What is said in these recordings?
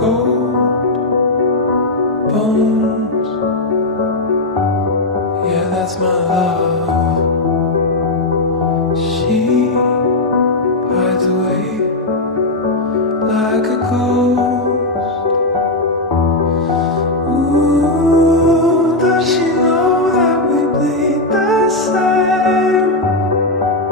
cold bones. Yeah, that's my love.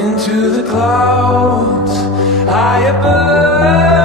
Into the clouds high above.